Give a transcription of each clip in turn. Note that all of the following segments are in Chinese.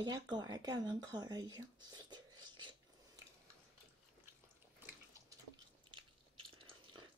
我家狗儿站门口了，已经。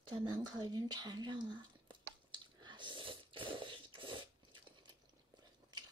在门口已经缠上了，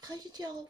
黑椒，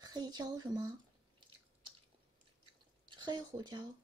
黑椒什么？黑胡椒。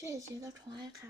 谢谢杰的宠爱卡。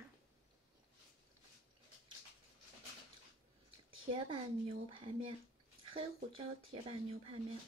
铁板牛排面，黑胡椒铁板牛排面。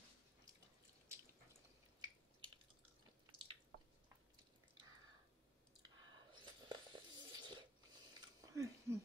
嗯嗯。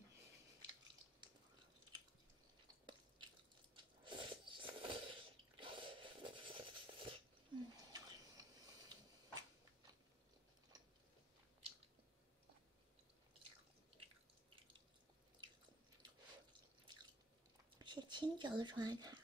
这青椒的宠爱卡，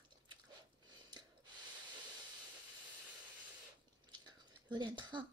有点烫。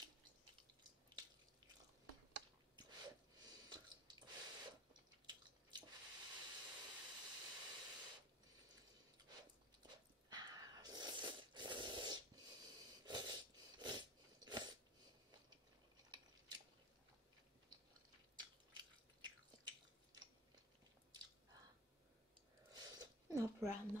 那不然呢？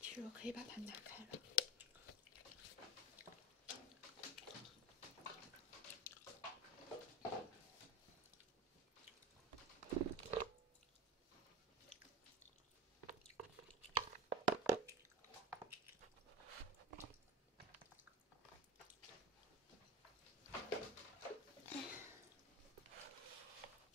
其实我可以把它拿开了。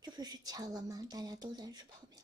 这不是巧了吗？大家都在吃泡面。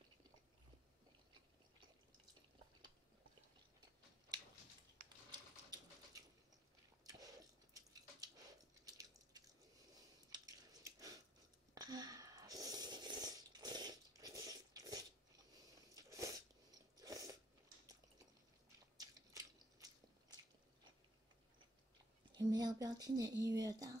你们要不要听点音乐的？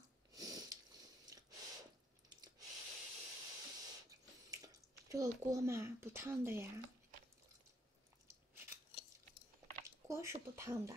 这个锅嘛，不烫的呀，锅是不烫的，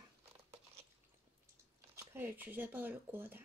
可以直接抱着锅的。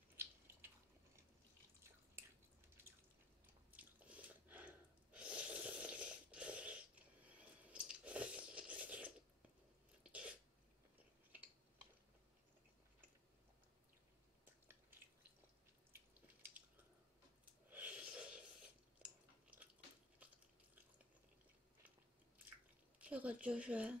这个就是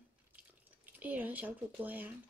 一人小煮锅呀，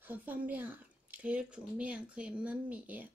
很方便啊，可以煮面，可以焖米，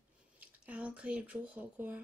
然后可以煮火锅。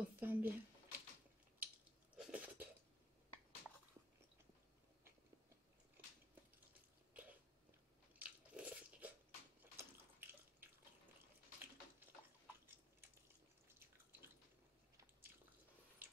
很方便，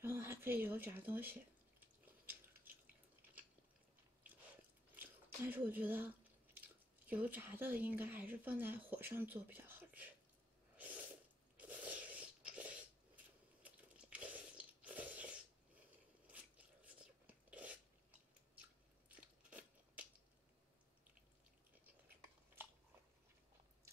然后还可以油炸东西，但是我觉得油炸的应该还是放在火上做比较好。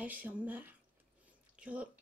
还行吧，就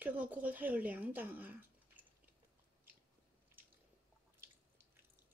这个锅它有两档啊，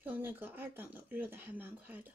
用那个二档的热的还蛮快的。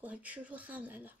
我吃出汗来了。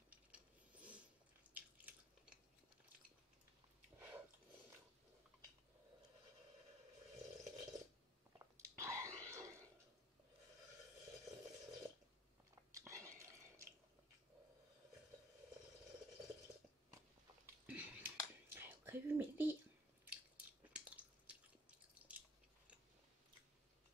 还有颗玉米粒。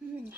嗯。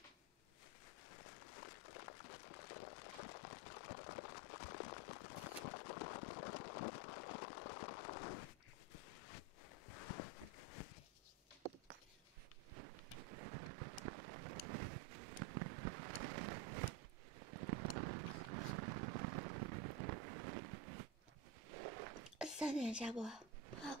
三点下播，啊，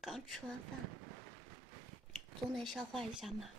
刚吃完饭，总得消化一下嘛。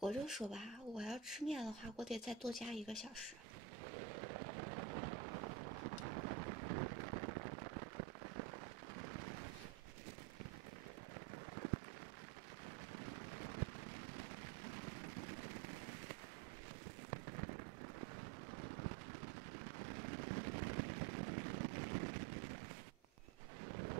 我就说吧，我要吃面的话，我得再多加一个小时。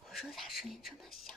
我说咋声音这么小？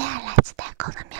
来自太空的喵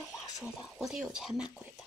这话说的，我得有钱买贵的。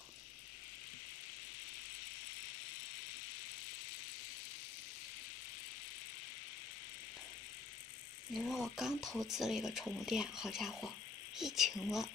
你说我刚投资了一个宠物店，好家伙，疫情了，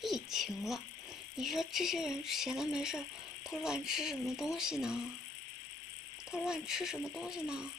疫情了！你说这些人闲的没事，他乱吃什么东西呢？他乱吃什么东西呢？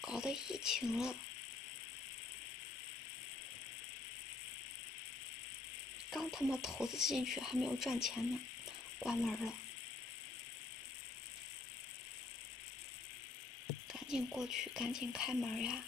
搞得疫情了。刚他妈投资进去还没有赚钱呢，关门了，赶紧过去，赶紧开门呀！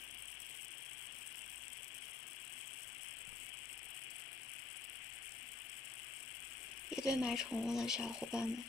一堆买宠物的小伙伴们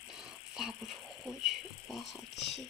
发不出货去，我好气。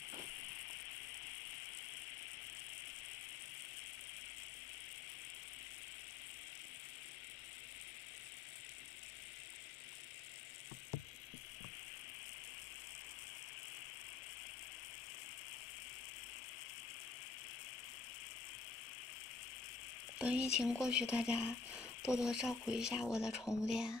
等疫情过去，大家多多照顾一下我的宠物店。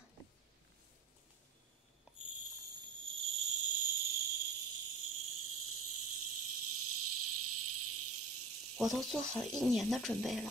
我都做好一年的准备了。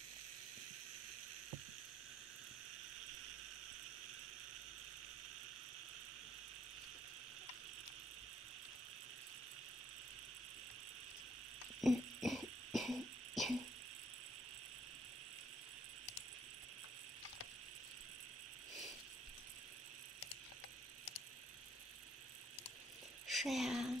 对呀，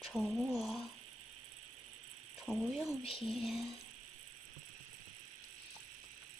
宠物、宠物用品、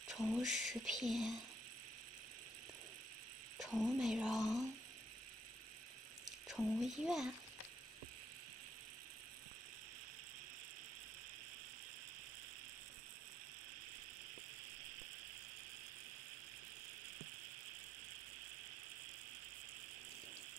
宠物食品，宠物美容、宠物医院。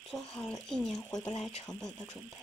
做好了一年回不来成本的准备。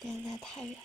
现在太原，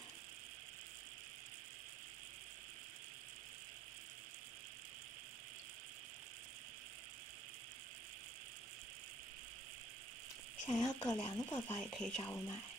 想要狗粮的宝宝也可以找我买。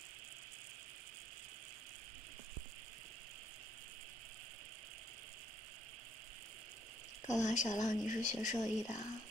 干嘛，小浪？你是学兽医的啊？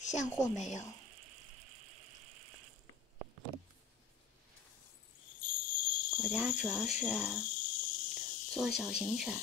现货没有。我家主要是做小型犬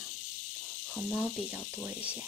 和猫比较多一些。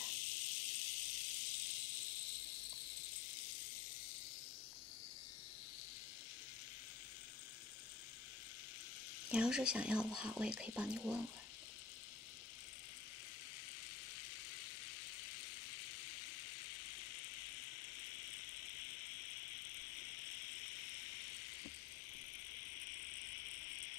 你要是想要的话，我也可以帮你问问。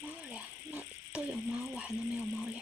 猫粮？那都有猫，我还能没有猫粮？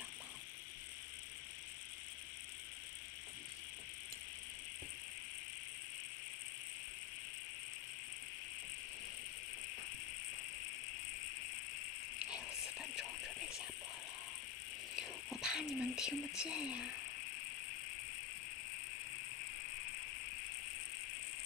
你们听不见呀？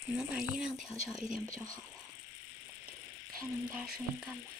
你们把音量调小一点不就好了？开那么大声音干嘛？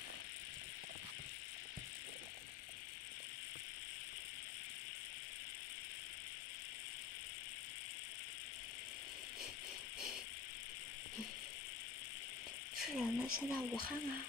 治人呢现在武汉啊，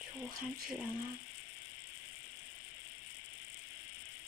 去武汉治人啊。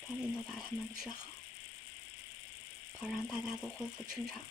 赶紧的把他们治好，好让大家都恢复正常。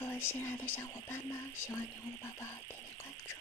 各位新来的小伙伴们，喜欢牛的宝宝点点关注，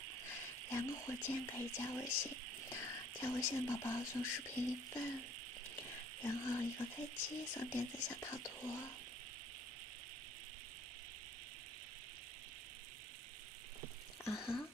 两个火箭可以加微信，加微信的宝宝送视频一份，然后一个飞机送电子小套图。啊哈。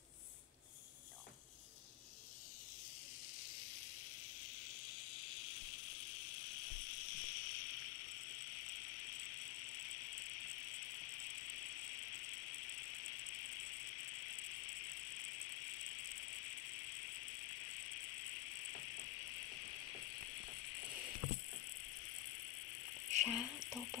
啥都不。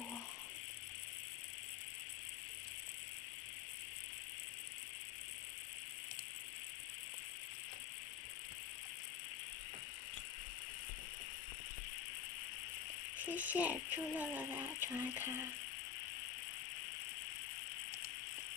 谢谢朱乐乐的宠爱卡。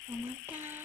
么么哒。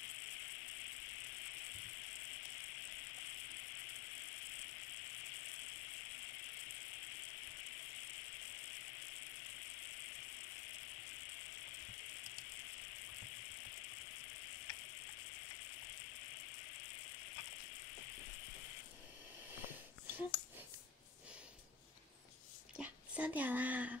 呀，三点啦，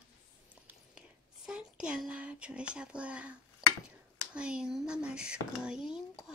三点啦，准备下播啦！欢迎妈妈是个嘤嘤怪，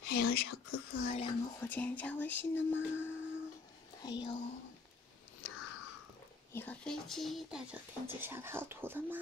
还有小哥哥两个火箭加微信的吗？还有一个飞机带着电子小套图的吗？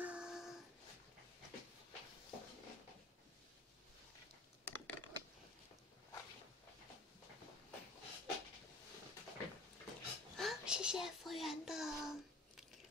好，谢谢佛缘的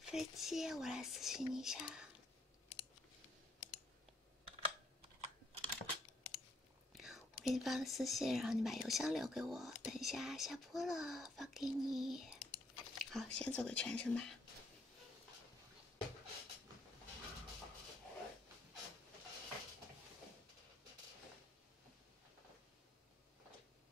飞机，我私信你一下。我给你发了私信，然后你把邮箱留给我，等一下下播了发给你。好，先做个全身吧。